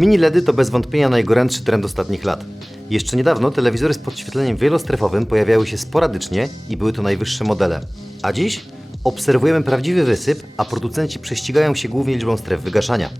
Mini LEDy to bez wątpienia najgorętszy trend ostatnich lat. Jeszcze niedawno telewizory z podświetleniem wielostrefowym pojawiały się sporadycznie i były to najwyższe modele. A dziś obserwujemy prawdziwy wysyp, a producenci prześcigają się głównie liczbą stref wygaszania.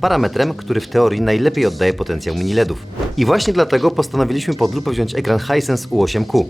Parametrem, który w teorii najlepiej oddaje potencjał mini LEDów. I właśnie dlatego postanowiliśmy pod lupę wziąć ekran Hisense U8Q.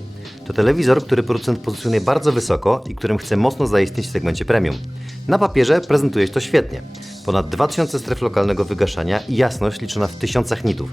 To telewizor, który producent pozycjonuje bardzo wysoko i którym chce mocno zaistnieć w segmencie premium. Na papierze prezentuje się to świetnie. Ponad 2000 stref lokalnego wygaszania i jasność liczona w tysiącach nitów.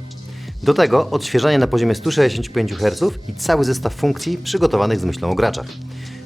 Do tego odświeżanie na poziomie 165 Hz i cały zestaw funkcji przygotowanych z myślą o graczach.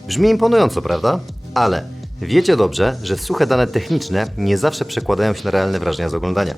Brzmi imponująco, prawda? Ale wiecie dobrze, że suche dane techniczne nie zawsze przekładają się na realne wrażenia z oglądania.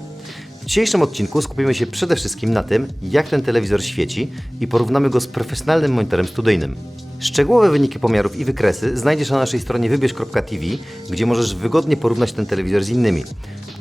W dzisiejszym odcinku skupimy się przede wszystkim na tym, jak ten telewizor świeci i porównamy go z profesjonalnym monitorem studyjnym. Szczegółowe wyniki pomiarów i wykresy znajdziesz na naszej stronie wybierz.tv, gdzie możesz wygodnie porównać ten telewizor z innymi.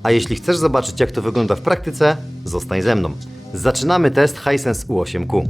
A jeśli chcesz zobaczyć, jak to wygląda w praktyce, zostań ze mną. Zaczynamy test Hisense U8Q.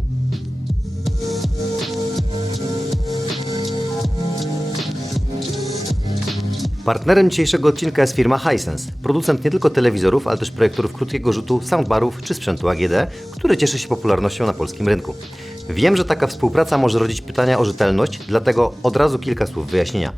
Partnerem dzisiejszego odcinka jest firma Hisense, producent nie tylko telewizorów, ale też projektorów krótkiego rzutu, soundbarów czy sprzętu AGD, który cieszy się popularnością na polskim rynku. Wiem, że taka współpraca może rodzić pytania o rzetelność, dlatego od razu kilka słów wyjaśnienia.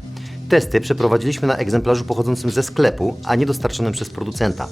Testy przeprowadziliśmy na egzemplarzu pochodzącym ze sklepu, a nie dostarczonym przez producenta.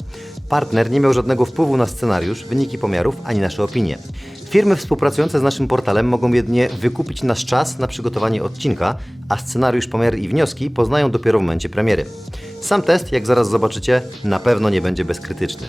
Partner nie miał żadnego wpływu na scenariusz, wyniki pomiarów ani nasze opinie. Firmy współpracujące z naszym portalem mogą jedynie wykupić nasz czas na przygotowanie odcinka, a scenariusz, pomiary i wnioski poznają dopiero w momencie premiery. Sam test, jak zaraz zobaczycie, na pewno nie będzie bezkrytyczny.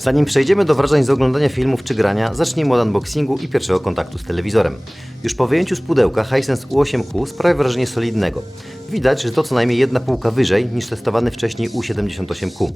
Zanim przejdziemy do wrażeń z oglądania filmów czy grania, zacznijmy od unboxingu i pierwszego kontaktu z telewizorem. Już po wyjęciu z pudełka Hisense U8Q sprawia wrażenie solidnego. Widać, że to co najmniej jedna półka wyżej niż testowany wcześniej U78Q.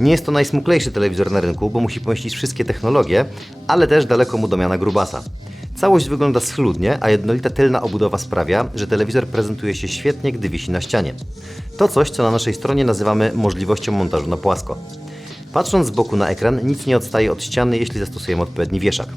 Nie jest to najsmuklejszy telewizor na rynku, bo musi pomieścić wszystkie technologie, ale też daleko mu do miana grubasa. Całość wygląda schludnie, a jednolita tylna obudowa sprawia, że telewizor prezentuje się świetnie, gdy wisi na ścianie. To coś, co na naszej stronie nazywamy możliwością montażu na płasko. Patrząc z boku na ekran, nic nie odstaje od ściany, jeśli zastosujemy odpowiedni wieszak.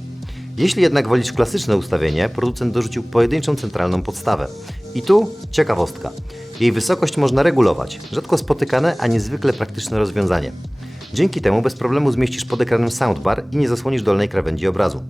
Jeśli jednak wolisz klasyczne ustawienie, producent dorzucił pojedynczą centralną podstawę. I tu ciekawostka. Jej wysokość można regulować, rzadko spotykane, a niezwykle praktyczne rozwiązanie. Dzięki temu bez problemu zmieścisz pod ekranem soundbar i nie zasłonisz dolnej krawędzi obrazu.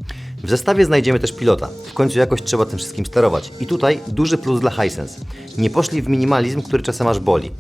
W zestawie znajdziemy też pilota. W końcu jakoś trzeba tym wszystkim sterować. I tutaj duży plus dla Hisense. Nie poszli w minimalizm, który czasem aż boli.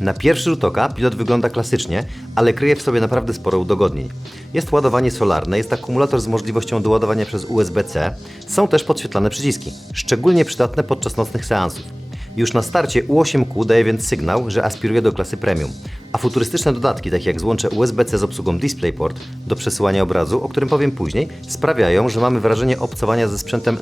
Na pierwszy rzut oka pilot wygląda klasycznie, ale kryje w sobie naprawdę sporo udogodnień. Jest ładowanie solarne, jest akumulator z możliwością doładowania przez USB-C, są też podświetlane przyciski, szczególnie przydatne podczas nocnych seansów. Już na starcie U8Q daje więc sygnał, że aspiruje do klasy premium, a futurystyczne dodatki, takie jak złącze USB-C z obsługą DisplayPort do przesyłania obrazu, o którym powiem później, sprawiają, że mamy wrażenie obcowania ze sprzętem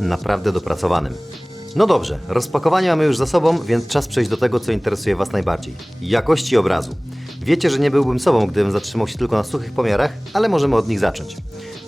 naprawdę dopracowanym. No dobrze, rozpakowanie mamy już za sobą, więc czas przejść do tego, co interesuje Was najbardziej. Jakości obrazu. Wiecie, że nie byłbym sobą, gdybym zatrzymał się tylko na suchych pomiarach, ale możemy od nich zacząć.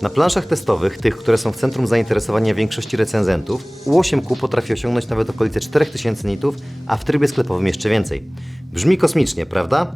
Na planszach testowych, tych, które są w centrum zainteresowania większości recenzentów, U8Q potrafi osiągnąć nawet okolice 4000 nitów, a w trybie sklepowym jeszcze więcej. Brzmi kosmicznie, prawda?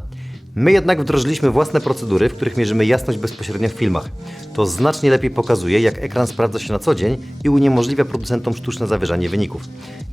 My jednak wdrożyliśmy własne procedury, w których mierzymy jasność bezpośrednio w filmach. To znacznie lepiej pokazuje, jak ekran sprawdza się na co dzień i uniemożliwia producentom sztuczne zawyżanie wyników.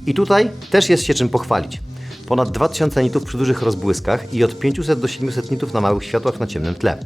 I tutaj też jest się czym pochwalić. Ponad 2000 nitów przy dużych rozbłyskach i od 500 do 700 nitów na małych światłach na ciemnym tle.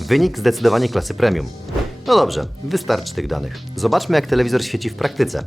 Wynik zdecydowanie klasy premium. No dobrze, wystarczy tych danych. Zobaczmy jak telewizor świeci w praktyce.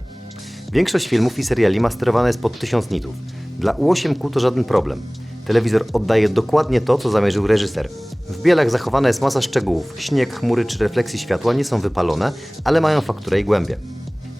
Większość filmów i seriali ma sterowane jest pod 1000 nitów. Dla U8Q to żaden problem. Telewizor oddaje dokładnie to, co zamierzył reżyser. W bielach zachowana jest masa szczegółów. Śnieg, chmury czy refleksje światła nie są wypalone, ale mają fakturę i głębię.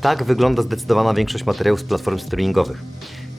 Tak wygląda zdecydowana większość materiałów z platform streamingowych.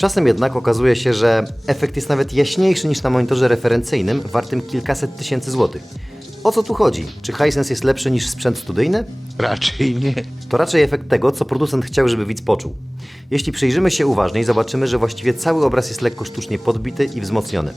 Czasem jednak okazuje się, że efekt jest nawet jaśniejszy niż na monitorze referencyjnym wartym kilkaset tysięcy złotych. O co tu chodzi? Czy Hisense jest lepszy niż sprzęt studyjny? Raczej nie. To raczej efekt tego, co producent chciał, żeby widz poczuł. Jeśli przyjrzymy się uważniej, zobaczymy, że właściwie cały obraz jest lekko sztucznie podbity i wzmocniony.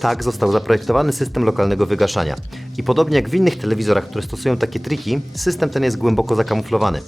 Tak został zaprojektowany system lokalnego wygaszania. I podobnie jak w innych telewizorach, które stosują takie triki, system ten jest głęboko zakamuflowany.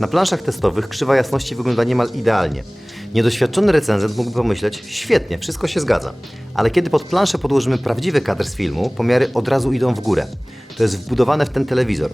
Na planszach testowych krzywa jasności wygląda niemal idealnie. Niedoświadczony recenzent mógłby pomyśleć, świetnie, wszystko się zgadza. Ale kiedy pod planszę podłożymy prawdziwy kadr z filmu, pomiary od razu idą w górę. To jest wbudowane w ten telewizor.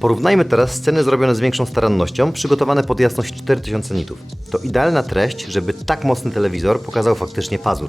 Porównajmy teraz sceny zrobione z większą starannością, przygotowane pod jasność 4000 nitów. To idealna treść, żeby tak mocny telewizor pokazał faktycznie pazur.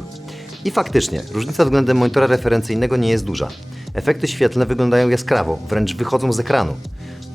I faktycznie, różnica względem monitora referencyjnego nie jest duża. Efekty świetlne wyglądają jaskrawo, wręcz wychodzą z ekranu.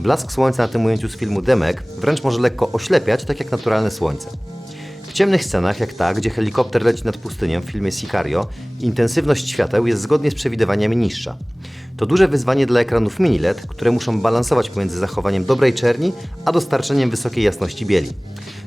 Blask słońca na tym ujęciu z filmu Demek wręcz może lekko oślepiać, tak jak naturalne słońce. W ciemnych scenach, jak ta, gdzie helikopter leci nad pustynią w filmie Sicario, intensywność świateł jest zgodnie z przewidywaniami niższa. To duże wyzwanie dla ekranów mini LED, które muszą balansować pomiędzy zachowaniem dobrej czerni, a dostarczeniem wysokiej jasności bieli.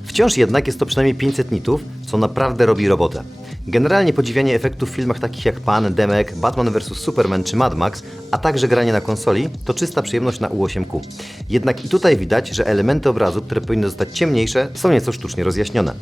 Wciąż jednak jest to przynajmniej 500 nitów, co naprawdę robi robotę. Generalnie podziwianie efektów w filmach takich jak Pan, Demek, Batman vs Superman czy Mad Max, a także granie na konsoli, to czysta przyjemność na U8Q. Jednak i tutaj widać, że elementy obrazu, które powinny zostać ciemniejsze, są nieco sztucznie rozjaśnione.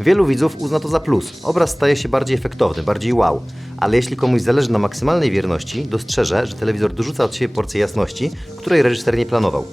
Wielu widzów uzna to za plus. Obraz staje się bardziej efektowny, bardziej wow. Ale jeśli komuś zależy na maksymalnej wierności, dostrzeże, że telewizor dorzuca od siebie porcję jasności, której reżyser nie planował.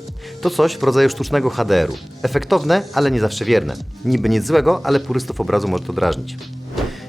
To coś w rodzaju sztucznego HDR-u. Efektowne, ale nie zawsze wierne. Niby nic złego, ale purystów obrazu może to drażnić.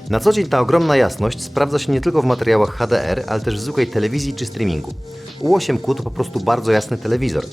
Na co dzień ta ogromna jasność sprawdza się nie tylko w materiałach HDR, ale też w zwykłej telewizji czy streamingu. U8Q to po prostu bardzo jasny telewizor.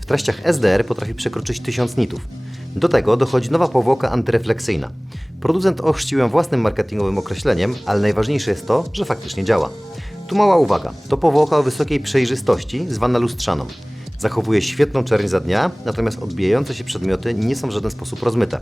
W treściach SDR potrafi przekroczyć 1000 nitów. Do tego dochodzi nowa powłoka antyrefleksyjna. Producent ochrzcił ją własnym marketingowym określeniem, ale najważniejsze jest to, że faktycznie działa. Tu mała uwaga. To powłoka o wysokiej przejrzystości, zwana lustrzaną. Zachowuje świetną czerń za dnia, natomiast odbijające się przedmioty nie są w żaden sposób rozmyte.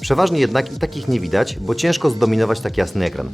Przeważnie jednak i takich nie widać, bo ciężko zdominować tak jasny ekran.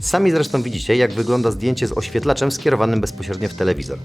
Sami zresztą widzicie, jak wygląda zdjęcie z oświetlaczem skierowanym bezpośrednio w telewizor.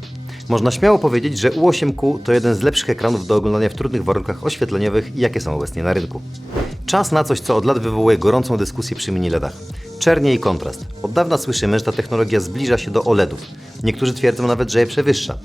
Można śmiało powiedzieć, że U8Q to jeden z lepszych ekranów do oglądania w trudnych warunkach oświetleniowych, jakie są obecnie na rynku. Czas na coś, co od lat wywołuje gorącą dyskusję przy mini LEDach. Czernie i kontrast. Od dawna słyszymy, że ta technologia zbliża się do OLEDów. Niektórzy twierdzą nawet, że je przewyższa.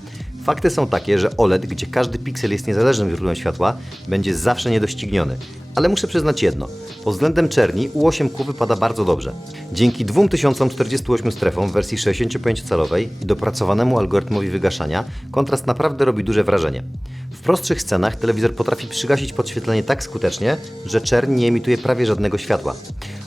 Fakty są takie, że OLED, gdzie każdy piksel jest niezależnym źródłem światła, będzie zawsze niedościgniony. Ale muszę przyznać jedno. Pod względem czerni U8Q wypada bardzo dobrze. Dzięki 2048 strefom w wersji 65-calowej i dopracowanemu algorytmowi wygaszania, kontrast naprawdę robi duże wrażenie. W prostszych scenach telewizor potrafi przygasić podświetlenie tak skutecznie, że czerń nie emituje prawie żadnego światła.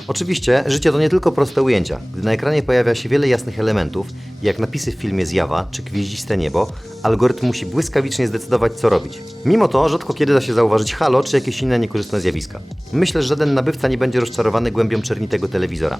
Oczywiście, życie to nie tylko proste ujęcia. Gdy na ekranie pojawia się wiele jasnych elementów, jak napisy w filmie Zjawa czy Gwieździste Niebo, algorytm musi błyskawicznie zdecydować, co robić. Mimo to, rzadko kiedy da się zauważyć halo czy jakieś inne niekorzystne zjawiska. Myślę, że żaden nabywca nie będzie rozczarowany głębią czernitego telewizora.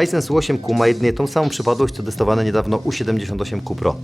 Hisense U8Q ma jedynie tą samą przypadłość, co testowane niedawno U78Q Pro.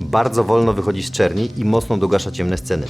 Bardzo wolno wychodzi z czerni i mocno dogasza ciemne sceny.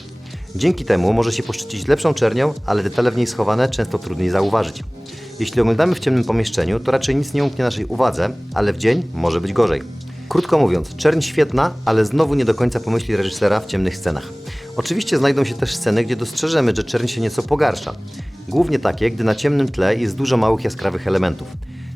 Dzięki temu może się poszczycić lepszą czernią, ale detale w niej schowane często trudniej zauważyć. Jeśli oglądamy w ciemnym pomieszczeniu, to raczej nic nie umknie naszej uwadze, ale w dzień może być gorzej. Krótko mówiąc, czerń świetna, ale znowu nie do końca pomyśli reżysera w ciemnych scenach. Oczywiście znajdą się też sceny, gdzie dostrzeżemy, że czerń się nieco pogarsza. Głównie takie, gdy na ciemnym tle jest dużo małych jaskrawych elementów.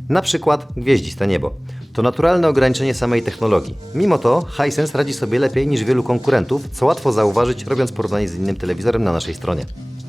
Na przykład gwieździste niebo. To naturalne ograniczenie samej technologii. Mimo to Hisense radzi sobie lepiej niż wielu konkurentów, co łatwo zauważyć robiąc porównanie z innym telewizorem na naszej stronie.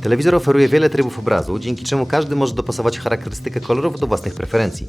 Telewizor oferuje wiele trybów obrazu, dzięki czemu każdy może dopasować charakterystykę kolorów do własnych preferencji.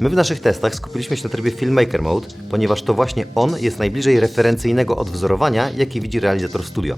My w naszych testach skupiliśmy się na trybie Filmmaker Mode, ponieważ to właśnie on jest najbliżej referencyjnego odwzorowania, jaki widzi realizator studio.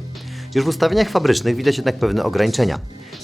Już w ustawieniach fabrycznych widać jednak pewne ograniczenia.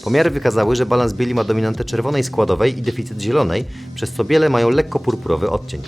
Pomiary wykazały, że balans bieli ma dominantę czerwonej składowej i deficyt zielonej, przez co biele mają lekko purpurowy odcień.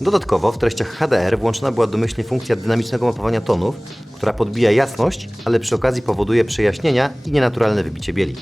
Dodatkowo w treściach HDR włączona była domyślnie funkcja dynamicznego mapowania tonów, która podbija jasność, ale przy okazji powoduje przejaśnienia i nienaturalne wybicie bieli.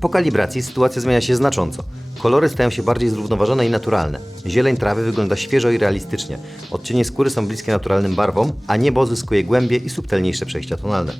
Po kalibracji sytuacja zmienia się znacząco. Kolory stają się bardziej zrównoważone i naturalne. Zieleń trawy wygląda świeżo i realistycznie. Odcienie skóry są bliskie naturalnym barwom, a niebo zyskuje głębie i subtelniejsze przejścia tonalne.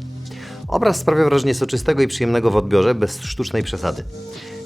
Obraz sprawia wrażenie soczystego i przyjemnego w odbiorze, bez sztucznej przesady.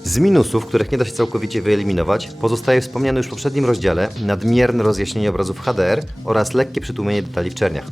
Z minusów, których nie da się całkowicie wyeliminować, pozostaje wspomniany już w poprzednim rozdziale nadmierne rozjaśnienie obrazów HDR oraz lekkie przytłumienie detali w czerniach.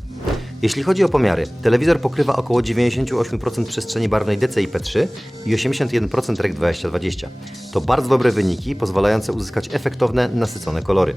Jeśli chodzi o pomiary, telewizor pokrywa około 98% przestrzeni barwnej DCI-P3 i 81% REC 2020. To bardzo dobre wyniki, pozwalające uzyskać efektowne, nasycone kolory.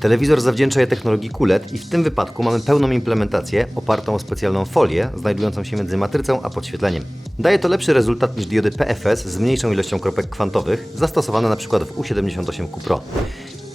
Telewizor zawdzięcza je technologii QLED i w tym wypadku mamy pełną implementację opartą o specjalną folię znajdującą się między matrycą a podświetleniem. Daje to lepszy rezultat niż diody PFS z mniejszą ilością kropek kwantowych, zastosowane np. w U78Q Pro.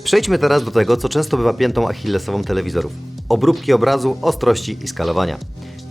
Przejdźmy teraz do tego, co często bywa piętą achillesową telewizorów. Obróbki obrazu, ostrości i skalowania.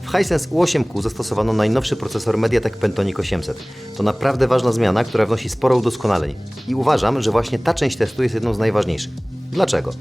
W Hisense U8Q zastosowano najnowszy procesor MediaTek Pentonic 800. To naprawdę ważna zmiana, która wnosi sporo udoskonaleń. I uważam, że właśnie ta część testu jest jedną z najważniejszych. Dlaczego?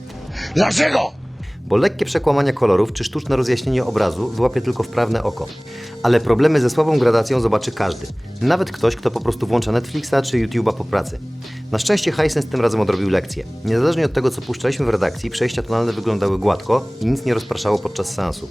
Dlaczego? Bo lekkie przekłamania kolorów czy sztuczne rozjaśnienie obrazu wyłapie tylko wprawne oko. Ale problemy ze słabą gradacją zobaczy każdy, nawet ktoś, kto po prostu włącza Netflixa czy YouTube'a po pracy. Na szczęście Hisense tym razem odrobił lekcję. Niezależnie od tego, co puszczaliśmy w redakcji, przejścia tonalne wyglądały gładko i nic nie rozpraszało podczas seansu.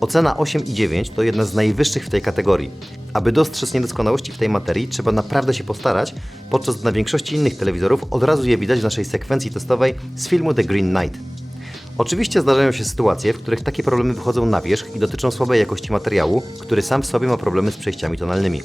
Ocena 8,9 to jedna z najwyższych w tej kategorii. Aby dostrzec niedoskonałości w tej materii, trzeba naprawdę się postarać, podczas gdy na większości innych telewizorów od razu je widać w naszej sekwencji testowej z filmu The Green Knight. Oczywiście zdarzają się sytuacje, w których takie problemy wychodzą na wierzch i dotyczą słabej jakości materiału, który sam w sobie ma problemy z przejściami tonalnymi.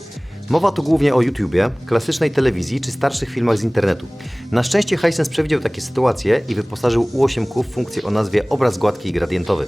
Mowa tu głównie o YouTubie, klasycznej telewizji czy starszych filmach z internetu. Na szczęście Hisense przewidział takie sytuacje i wyposażył U8Q w funkcję o nazwie obraz gładki i gradientowy.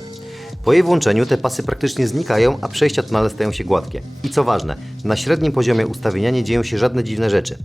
Po jej włączeniu te pasy praktycznie znikają, a przejścia tonalne stają się gładkie. I co ważne, na średnim poziomie ustawienia nie dzieją się żadne dziwne rzeczy.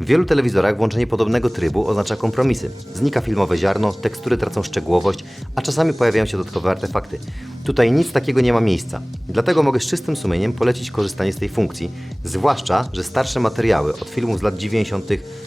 W wielu telewizorach włączenie podobnego trybu oznacza kompromisy. Znika filmowe ziarno, tekstury tracą szczegółowość, a czasami pojawiają się dodatkowe artefakty. Tutaj nic takiego nie ma miejsca. Dlatego mogę z czystym sumieniem polecić korzystanie z tej funkcji, zwłaszcza, że starsze materiały od filmów z lat 90.,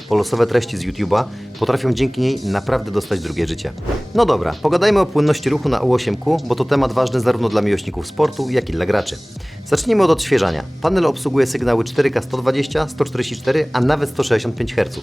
polosowe treści z YouTube'a potrafią dzięki niej naprawdę dostać drugie życie. No dobra, pogadajmy o płynności ruchu na U8Q, bo to temat ważny zarówno dla miłośników sportu, jak i dla graczy. Zacznijmy od odświeżania. Panel obsługuje sygnały 4K 120, 144, a nawet 165 Hz.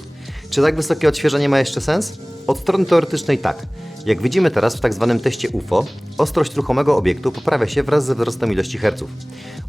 Czy tak wysokie odświeżanie ma jeszcze sens? Od strony teoretycznej tak. Jak widzimy teraz w tak zwanym teście UFO, ostrość ruchomego obiektu poprawia się wraz ze wzrostem ilości herców.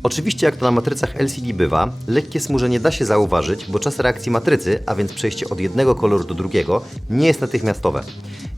Oczywiście jak to na matrycach LCD bywa, lekkie smużenie da się zauważyć, bo czas reakcji matrycy, a więc przejście od jednego koloru do drugiego, nie jest natychmiastowe.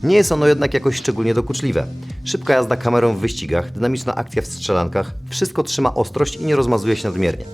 Nie jest ono jednak jakoś szczególnie dokuczliwe. Szybka jazda kamerą w wyścigach, dynamiczna akcja w strzelankach, wszystko trzyma ostrość i nie rozmazuje się nadmiernie.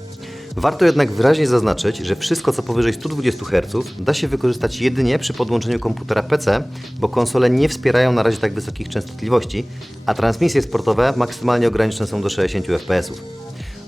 Warto jednak wyraźnie zaznaczyć, że wszystko co powyżej 120 Hz da się wykorzystać jedynie przy podłączeniu komputera PC, bo konsole nie wspierają na razie tak wysokich częstotliwości, a transmisje sportowe maksymalnie ograniczone są do 60 fps.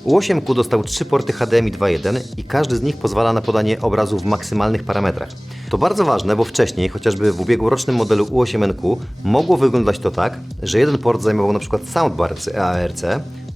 U8Q dostał trzy porty HDMI 2.1 i każdy z nich pozwala na podanie obrazu w maksymalnych parametrach. To bardzo ważne, bo wcześniej, chociażby w ubiegłorocznym modelu U8NQ, mogło wyglądać to tak, że jeden port zajmował np. soundbar z EARC,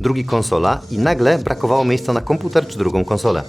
drugi konsola i nagle brakowało miejsca na komputer czy drugą konsolę.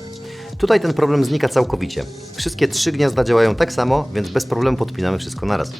Tutaj ten problem znika całkowicie. Wszystkie trzy gniazda działają tak samo, więc bez problemu podpinamy wszystko naraz.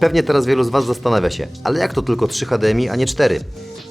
Pewnie teraz wielu z Was zastanawia się, ale jak to tylko 3 HDMI, a nie 4?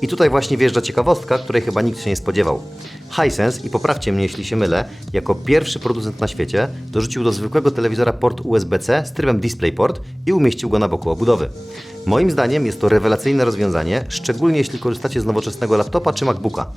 I tutaj właśnie wjeżdża ciekawostka, której chyba nikt się nie spodziewał. Hisense, i poprawcie mnie jeśli się mylę, jako pierwszy producent na świecie dorzucił do zwykłego telewizora port USB-C z trybem DisplayPort i umieścił go na boku obudowy. Moim zdaniem jest to rewelacyjne rozwiązanie, szczególnie jeśli korzystacie z nowoczesnego laptopa czy MacBooka.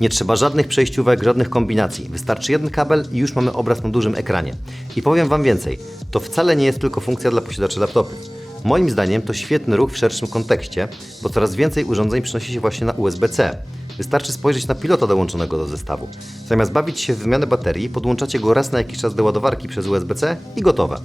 Nie trzeba żadnych przejściówek, żadnych kombinacji. Wystarczy jeden kabel i już mamy obraz na dużym ekranie. I powiem Wam więcej, to wcale nie jest tylko funkcja dla posiadaczy laptopów. Moim zdaniem to świetny ruch w szerszym kontekście, bo coraz więcej urządzeń przenosi się właśnie na USB-C. Wystarczy spojrzeć na pilota dołączonego do zestawu. Zamiast bawić się w wymianę baterii, podłączacie go raz na jakiś czas do ładowarki przez USB-C i gotowe.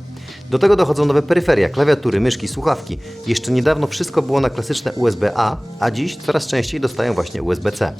Do tego dochodzą nowe peryferia, klawiatury, myszki, słuchawki. Jeszcze niedawno wszystko było na klasyczne USB-A, a dziś coraz częściej dostają właśnie USB-C.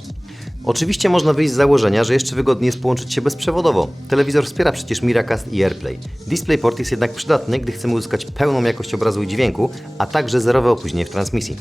Oczywiście można wyjść z założenia, że jeszcze wygodniej jest połączyć się bezprzewodowo. Telewizor wspiera przecież Miracast i AirPlay. DisplayPort jest jednak przydatny, gdy chcemy uzyskać pełną jakość obrazu i dźwięku, a także zerowe opóźnienie w transmisji.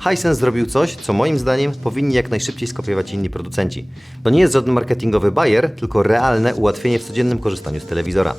Hisense zrobił coś, co moim zdaniem powinni jak najszybciej skopiować inni producenci. To nie jest żaden marketingowy bajer, tylko realne ułatwienie w codziennym korzystaniu z telewizora.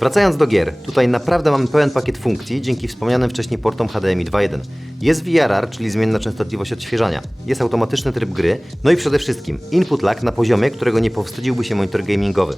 Wracając do gier, tutaj naprawdę mamy pełen pakiet funkcji dzięki wspomnianym wcześniej portom HDMI 2.1. Jest VRR, czyli zmienna częstotliwość odświeżania. Jest automatyczny tryb gry, no i przede wszystkim input lag na poziomie, którego nie powstydziłby się monitor gamingowy.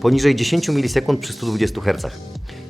Poniżej 10 ms przy 120 Hz.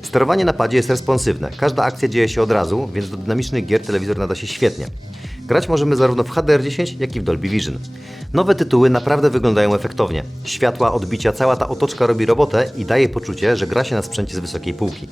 Sterowanie na padzie jest responsywne, każda akcja dzieje się od razu, więc do dynamicznych gier telewizor nada się świetnie. Grać możemy zarówno w HDR10, jak i w Dolby Vision. Nowe tytuły naprawdę wyglądają efektownie. Światła, odbicia, cała ta otoczka robi robotę i daje poczucie, że gra się na sprzęcie z wysokiej półki.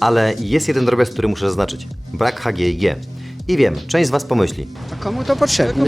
Ale jest jeden drobiazg, który muszę zaznaczyć. Brak HGIG. I wiem, część z Was pomyśli. A komu to potrzebne?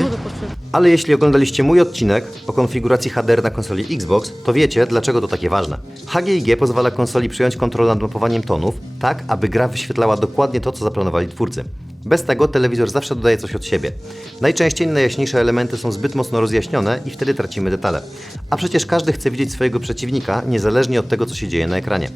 Ale jeśli oglądaliście mój odcinek o konfiguracji HDR na konsoli Xbox, to wiecie, dlaczego to takie ważne. HGIG pozwala konsoli przyjąć kontrolę nad mapowaniem tonów, tak aby gra wyświetlała dokładnie to, co zaplanowali twórcy. Bez tego telewizor zawsze dodaje coś od siebie. Najczęściej najjaśniejsze elementy są zbyt mocno rozjaśnione i wtedy tracimy detale. A przecież każdy chce widzieć swojego przeciwnika, niezależnie od tego, co się dzieje na ekranie.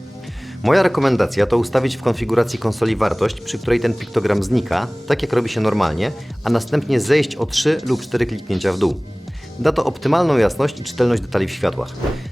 Moja rekomendacja to ustawić w konfiguracji konsoli wartość, przy której ten piktogram znika, tak jak robi się normalnie, a następnie zejść o 3 lub 4 kliknięcia w dół. Da to optymalną jasność i czytelność detali w światłach.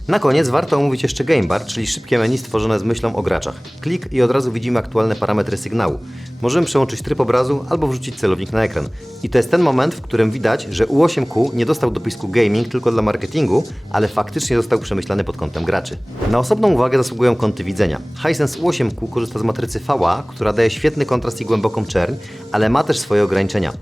Na koniec warto omówić jeszcze Game Bar, czyli szybkie menu stworzone z myślą o graczach. Klik i od razu widzimy aktualne parametry sygnału. Możemy przełączyć tryb obrazu albo wrzucić celownik na ekran. I to jest ten moment, w którym widać, że U8Q nie dostał dopisku gaming tylko dla marketingu, ale faktycznie został przemyślany pod kątem graczy. Na osobną uwagę zasługują kąty widzenia. Hisense U8Q korzysta z matrycy VA, która daje świetny kontrast i głęboką czerń, ale ma też swoje ograniczenia.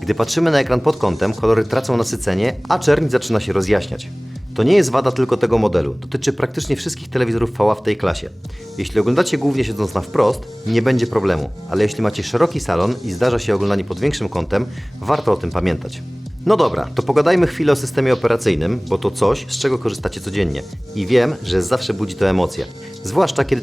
Gdy patrzymy na ekran pod kątem, kolory tracą nasycenie, a czerń zaczyna się rozjaśniać. To nie jest wada tylko tego modelu, dotyczy praktycznie wszystkich telewizorów VA w tej klasie. Jeśli oglądacie głównie siedząc na wprost, nie będzie problemu, ale jeśli macie szeroki salon i zdarza się oglądanie pod większym kątem, warto o tym pamiętać. No dobra, to pogadajmy chwilę o systemie operacyjnym, bo to coś, z czego korzystacie codziennie. I wiem, że zawsze budzi to emocje. Zwłaszcza kiedy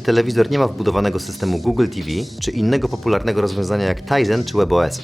telewizor nie ma wbudowanego systemu Google TV czy innego popularnego rozwiązania jak Tizen czy WebOS.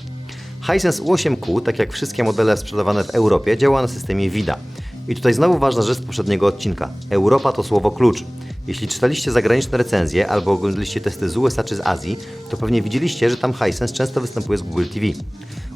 Hisense U8Q, tak jak wszystkie modele sprzedawane w Europie, działa na systemie VIDA. I tutaj znowu ważna rzecz z poprzedniego odcinka. Europa to słowo klucz. Jeśli czytaliście zagraniczne recenzje albo oglądaliście testy z USA czy z Azji, to pewnie widzieliście, że tam Hisense często występuje z Google TV.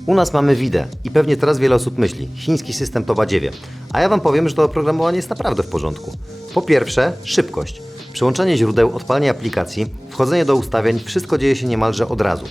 U nas mamy WIDę i pewnie teraz wiele osób myśli, chiński system to badziewie. A ja Wam powiem, że to oprogramowanie jest naprawdę w porządku. Po pierwsze, szybkość. Przełączanie źródeł, odpalenie aplikacji, wchodzenie do ustawień, wszystko dzieje się niemalże od razu.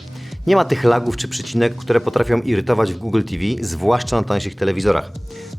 Nie ma tych lagów czy przycinek, które potrafią irytować w Google TV, zwłaszcza na tańszych telewizorach.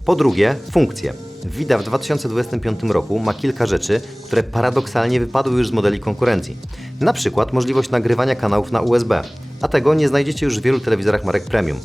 Po drugie, funkcje. Wida w 2025 roku ma kilka rzeczy, które paradoksalnie wypadły już z modeli konkurencji. Na przykład możliwość nagrywania kanałów na USB, a tego nie znajdziecie już w wielu telewizorach marek premium.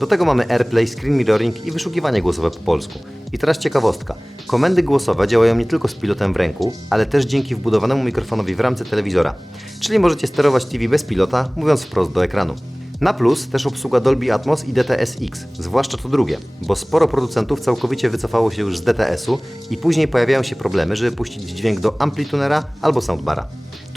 Do tego mamy AirPlay, screen mirroring i wyszukiwanie głosowe po polsku. I teraz ciekawostka. Komendy głosowe działają nie tylko z pilotem w ręku, ale też dzięki wbudowanemu mikrofonowi w ramce telewizora. Czyli możecie sterować TV bez pilota, mówiąc wprost do ekranu. Na plus też obsługa Dolby Atmos i DTS-X, zwłaszcza to drugie, bo sporo producentów całkowicie wycofało się już z DTS-u i później pojawiają się problemy, żeby puścić dźwięk do amplitunera albo soundbara.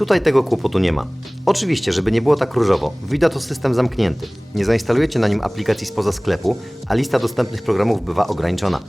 Tutaj tego kłopotu nie ma. Oczywiście, żeby nie było tak różowo, Vida to system zamknięty. Nie zainstalujecie na nim aplikacji spoza sklepu, a lista dostępnych programów bywa ograniczona.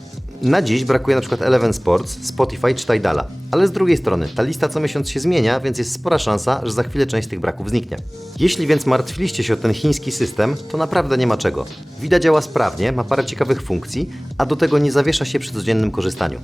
Na dziś brakuje np. Eleven Sports, Spotify czy Tidala, ale z drugiej strony ta lista co miesiąc się zmienia, więc jest spora szansa, że za chwilę część z tych braków zniknie. Jeśli więc martwiliście się o ten chiński system, to naprawdę nie ma czego. Vida działa sprawnie, ma parę ciekawych funkcji, a do tego nie zawiesza się przy codziennym korzystaniu.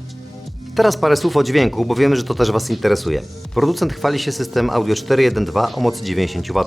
Teraz parę słów o dźwięku, bo wiemy, że to też Was interesuje. Producent chwali się systemem Audio 4.1.2 o mocy 90 W.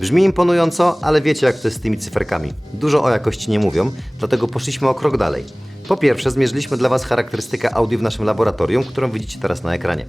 Brzmi imponująco, ale wiecie jak to jest z tymi cyferkami. Dużo o jakości nie mówią, dlatego poszliśmy o krok dalej. Po pierwsze, zmierzyliśmy dla Was charakterystykę audio w naszym laboratorium, którą widzicie teraz na ekranie.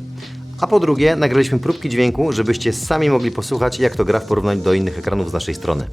A po drugie, nagraliśmy próbki dźwięku, żebyście sami mogli posłuchać, jak to gra w porównaniu do innych ekranów z naszej strony.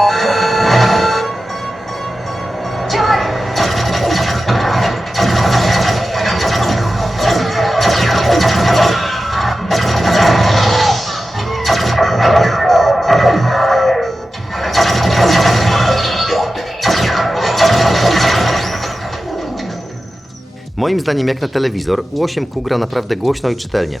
Moim zdaniem, jak na telewizor, U8Q gra naprawdę głośno i czytelnie.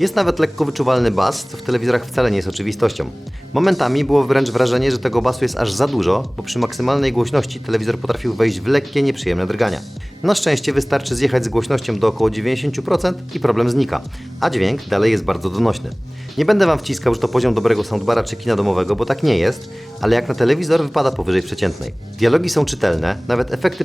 Jest nawet lekko wyczuwalny bas, co w telewizorach wcale nie jest oczywistością. Momentami było wręcz wrażenie, że tego basu jest aż za dużo, bo przy maksymalnej głośności telewizor potrafił wejść w lekkie, nieprzyjemne drgania. Na szczęście wystarczy zjechać z głośnością do około 90% i problem znika, a dźwięk dalej jest bardzo donośny. Nie będę Wam wciskał, że to poziom dobrego soundbara czy kina domowego, bo tak nie jest, ale jak na telewizor wypada powyżej przeciętnej. Dialogi są czytelne, nawet efekty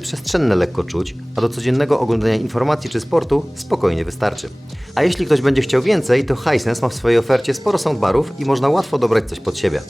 przestrzenne lekko czuć, a do codziennego oglądania informacji czy sportu spokojnie wystarczy. A jeśli ktoś będzie chciał więcej, to Hisense ma w swojej ofercie sporo soundbarów i można łatwo dobrać coś pod siebie.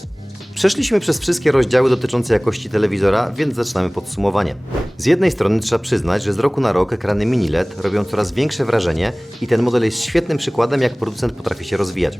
Przeszliśmy przez wszystkie rozdziały dotyczące jakości telewizora, więc zaczynamy podsumowanie. Z jednej strony trzeba przyznać, że z roku na rok ekrany mini LED robią coraz większe wrażenie i ten model jest świetnym przykładem, jak producent potrafi się rozwijać.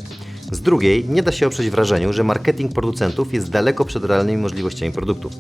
Z drugiej, nie da się oprzeć wrażeniu, że marketing producentów jest daleko przed realnymi możliwościami produktów.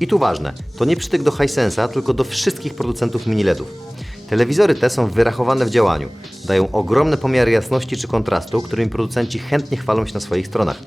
I tu ważne, to nie przytyk do Hisense'a, tylko do wszystkich producentów mini LEDów. Telewizory te są wyrachowane w działaniu. Dają ogromne pomiary jasności czy kontrastu, którymi producenci chętnie chwalą się na swoich stronach.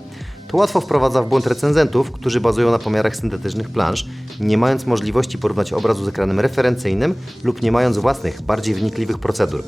To łatwo wprowadza w błąd recenzentów, którzy bazują na pomiarach syntetycznych plansz, nie mając możliwości porównać obrazu z ekranem referencyjnym lub nie mając własnych, bardziej wnikliwych procedur.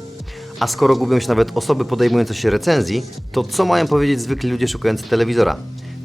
A skoro gubią się nawet osoby podejmujące się recenzji, to co mają powiedzieć zwykli ludzie szukający telewizora?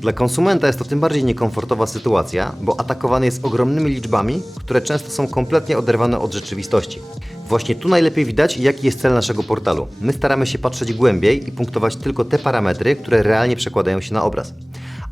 Dla konsumenta jest to tym bardziej niekomfortowa sytuacja, bo atakowany jest ogromnymi liczbami, które często są kompletnie oderwane od rzeczywistości. Właśnie tu najlepiej widać, jaki jest cel naszego portalu. My staramy się patrzeć głębiej i punktować tylko te parametry, które realnie przekładają się na obraz.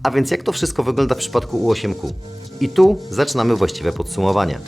A więc jak to wszystko wygląda w przypadku U8Q? I tu zaczynamy właściwe podsumowanie.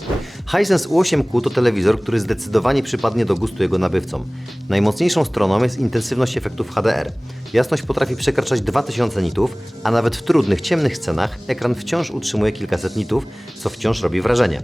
Hisense U8Q to telewizor, który zdecydowanie przypadnie do gustu jego nabywcom. Najmocniejszą stroną jest intensywność efektów HDR. Jasność potrafi przekraczać 2000 nitów, a nawet w trudnych, ciemnych scenach ekran wciąż utrzymuje kilkaset nitów, co wciąż robi wrażenie.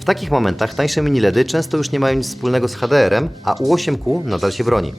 W takich momentach tańsze mini LEDy często już nie mają nic wspólnego z HDR-em, a U8Q nadal się broni.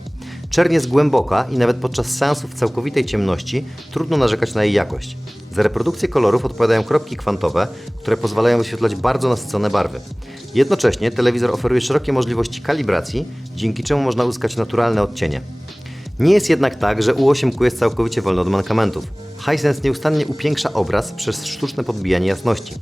Czerń jest głęboka i nawet podczas seansów w całkowitej ciemności trudno narzekać na jej jakość. Za reprodukcję kolorów odpowiadają kropki kwantowe, które pozwalają wyświetlać bardzo nasycone barwy. Jednocześnie telewizor oferuje szerokie możliwości kalibracji, dzięki czemu można uzyskać naturalne odcienie. Nie jest jednak tak, że U8Q jest całkowicie wolny od mankamentów. Hisense nieustannie upiększa obraz przez sztuczne podbijanie jasności.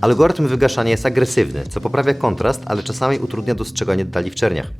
Algorytm wygaszania jest agresywny, co poprawia kontrast, ale czasami utrudnia dostrzeganie detali w czerniach.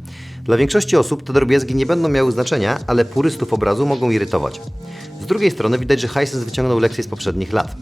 Dla większości osób te drobiazgi nie będą miały znaczenia, ale purystów obrazu mogą irytować. Z drugiej strony widać, że Hisense wyciągnął lekcje z poprzednich lat.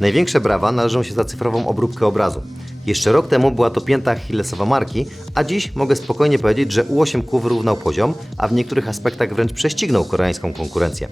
Największe brawa należą się za cyfrową obróbkę obrazu. Jeszcze rok temu była to pięta achillesowa marki, a dziś mogę spokojnie powiedzieć, że U8Q wyrównał poziom, a w niektórych aspektach wręcz prześcignął koreańską konkurencję.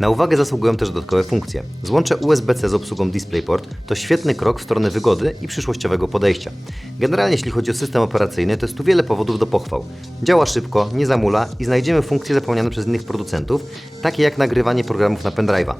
Na uwagę zasługują też dodatkowe funkcje. Złącze USB-C z obsługą DisplayPort to świetny krok w stronę wygody i przyszłościowego podejścia. Generalnie jeśli chodzi o system operacyjny, to jest tu wiele powodów do pochwał. Działa szybko, nie zamula i znajdziemy funkcje zapomniane przez innych producentów, takie jak nagrywanie programów na pendrive'a.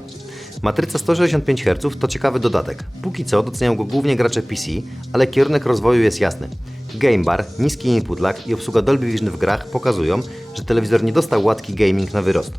Matryca 165 Hz to ciekawy dodatek. Póki co doceniają go głównie gracze PC, ale kierunek rozwoju jest jasny. Game bar, niski input lag i obsługa Dolby Vision w grach pokazują, że telewizor nie dostał łatki gaming na wyrost.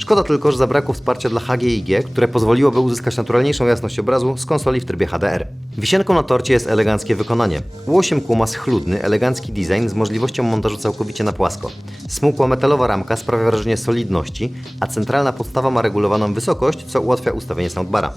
Szkoda tylko, że zabrakło wsparcia dla HGIG, które pozwoliłoby uzyskać naturalniejszą jasność obrazu z konsoli w trybie HDR. Wisienką na torcie jest eleganckie wykonanie. U8Q ma schludny, elegancki design z możliwością montażu całkowicie na płasko. Smukła metalowa ramka sprawia wrażenie solidności, a centralna podstawa ma regulowaną wysokość, co ułatwia ustawienie soundbara.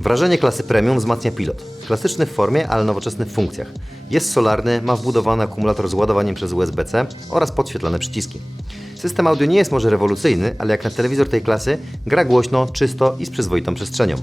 Wrażenie klasy premium wzmacnia pilot. Klasyczny w formie, ale nowoczesny w funkcjach. Jest solarny, ma wbudowany akumulator z ładowaniem przez USB-C oraz podświetlane przyciski. System audio nie jest może rewolucyjny, ale jak na telewizor tej klasy, gra głośno, czysto i z przyzwoitą przestrzenią.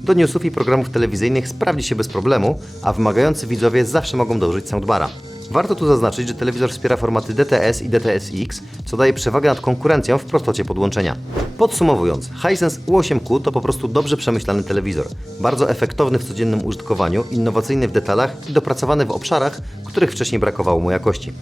Do newsów i programów telewizyjnych sprawdzi się bez problemu, a wymagający widzowie zawsze mogą dołożyć soundbara. Warto tu zaznaczyć, że telewizor wspiera formaty DTS i DTS-X, co daje przewagę nad konkurencją w prostocie podłączenia. Podsumowując, Hisense U8Q to po prostu dobrze przemyślany telewizor. Bardzo efektowny w codziennym użytkowaniu, innowacyjny w detalach i dopracowany w obszarach, których wcześniej brakowało mu jakości.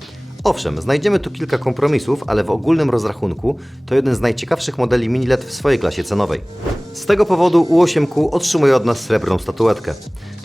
Owszem, znajdziemy tu kilka kompromisów, ale w ogólnym rozrachunku to jeden z najciekawszych modeli mini LED w swojej klasie cenowej. Z tego powodu U8Q otrzymuje od nas srebrną statuetkę.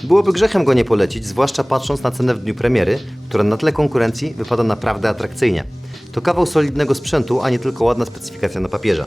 Byłoby grzechem go nie polecić, zwłaszcza patrząc na cenę w dniu premiery, która na tle konkurencji wypada naprawdę atrakcyjnie. To kawał solidnego sprzętu, a nie tylko ładna specyfikacja na papierze.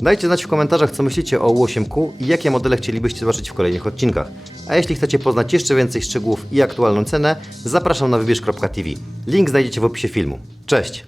Dajcie znać w komentarzach, co myślicie o U8Q i jakie modele chcielibyście zobaczyć w kolejnych odcinkach. A jeśli chcecie poznać jeszcze więcej szczegółów i aktualną cenę, zapraszam na wybierz.tv. Link znajdziecie w opisie filmu. Cześć!